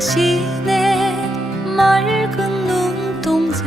당신의 맑은 눈동자.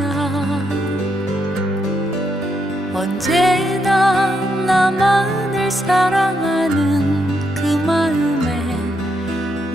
언제나 나만을 사랑하는 그 마음에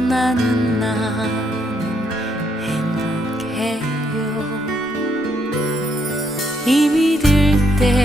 나는 나 행복해요. 이미 들때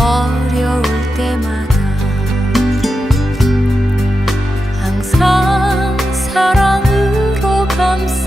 어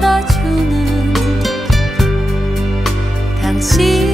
받아주는 당신.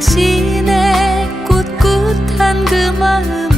당신의 꿋꿋한 그 마음